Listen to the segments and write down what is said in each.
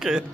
Good.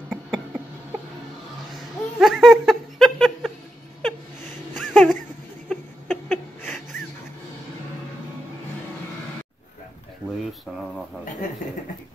loose, and I don't know how to fix it.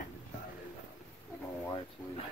My wife's loose.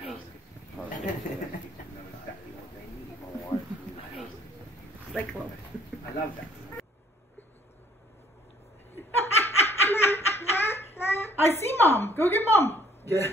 How to fix it. My wife's loose. Cyclone. I love that. I see mom. Go get mom. Yeah.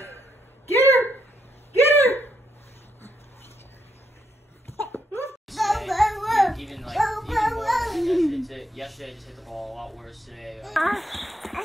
Yesterday, I just hit the ball a lot worse today. Uh, uh,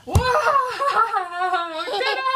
wow. Ta-da!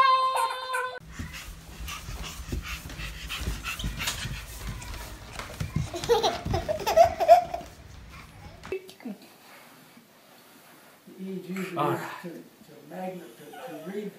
to, to magnet to, to read.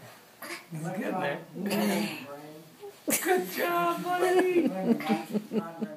Brain. Uh, good job, buddy.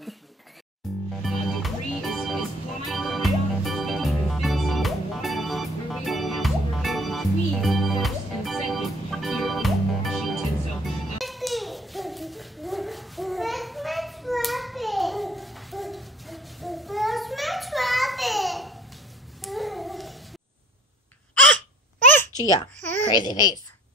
Gia, crazy face.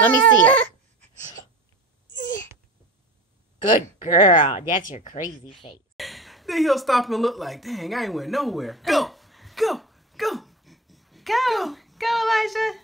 Let me see it. Good girl. That's your crazy face. Then he'll stop and look like, dang, I ain't went nowhere. Go, go, go, go, go, Elijah.